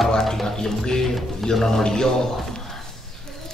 karo adi-adi mungke ya nono liya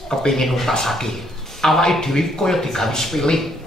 kepengin nuntasake awake dhewe kaya digawe sepele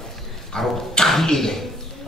karo cari iki.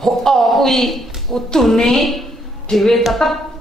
Oh, kuwi kudune dhewe tetep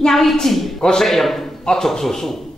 nyawiji. Kok sik ya aja susu.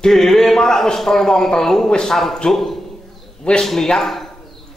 Dhewe marak wis telu wong telu wis sarujuk, wis niat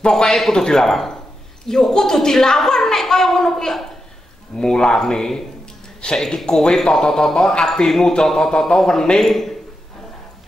pokoke kudu dilawan. Ya kudu dilawan nek kaya ngono kuwi. Mulane saiki kowe tata-tata atimu tata-tata wening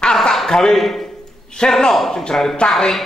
arep tak gawe sirna sing jenenge carik.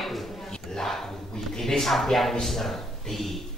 Lah kuwi dene sampeyan wis ngerti.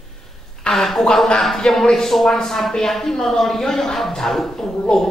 Aku karo ngapiyem mulih sowan sampeyan iki nono liya ya arep njaluk tulung.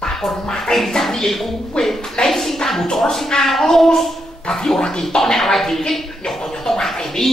Takon mateni candi kuwe. Lah sing kanggo cara sing alus. Dadi ora ketok nek awake dhewe iki nyoto-nyoto mateni.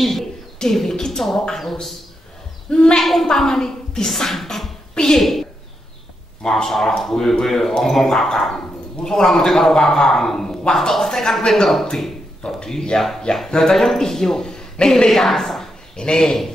Dhewe iki cara alus. Nek umpamane disantet piye? Masalah kowe kowe omong kakangmu. Mosok ora ngerti karo kakangmu. Waktu-waktu kan kowe ngerti. Tadi Ya, ya. Dadanya Iya. Ning Dhewe kene rasa. Ini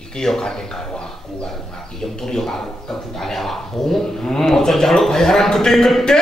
iki yo kane karo aku karo ngapiyem tur yo karo kebutane awakmu. Hmm. Aja njaluk bayaran gede-gede.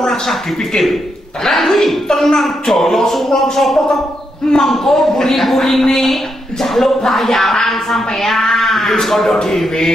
ora usah dipikir. Tenan kuwi. Tenang Jaya Surong sapa to? Mengko buri-burine njaluk bayaran sampean. Wis kandha dhewe,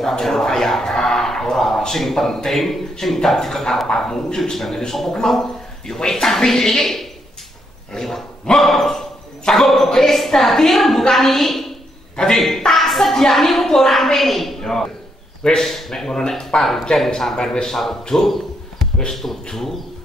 ora njaluk bayaran. Sing penting sing dadi kekarepanmu sing jenenge sapa mau? Yo kowe capi iki. Lewat. Mas, sanggup. Wis dadi rembukan iki Dadi tak sediani rubo rampene. Ya. Wis nek ngono nek pancen sampean wis sarujuk, wis setuju.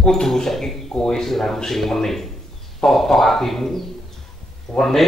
Kudu saiki kowe siramu sing meneh. Tata atimu. Wene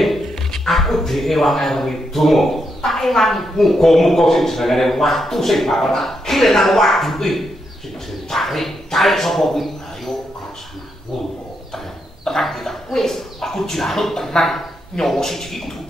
aku dhewe wangi donga. Tak ewangi. Muga-muga sing jenenge watu sing bakal tak kirim nang waduhe. Sing jenenge cari, cari sapa kuwi? Ayo krasana. Ngono tenang. Tenang kita. Wis Aku janut tenang. Nyawa siji iki kudu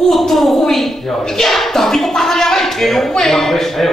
kudu kuwi. Ya, Iki dadi pepatane awake dhewe. Ya wis, ayo.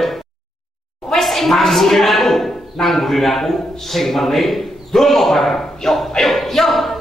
Wis emosi. aku, nang ngurine aku sing meneh donga bareng. Yo, ayo. Yo.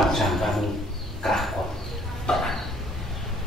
Pak Jangkani kerakon. Tenan.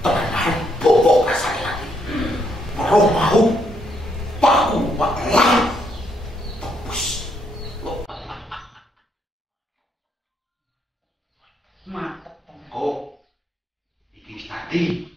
Tenan aku bobok rasanya lagi. Roh mau. Paku wak lang. Tepus. Mata tengko. Ikin tadi.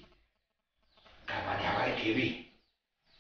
Kamu ada apa ya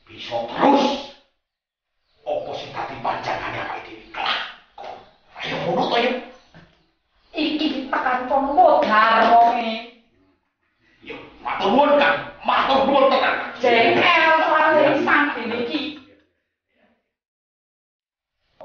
Bisa terus. kumpul tekan. Jengkel soalnya ini samping ini.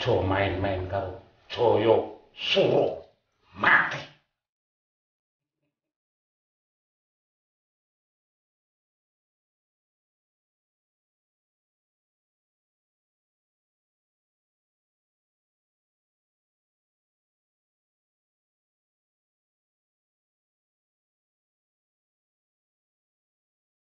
Jo main-main kalau Jaya Sura.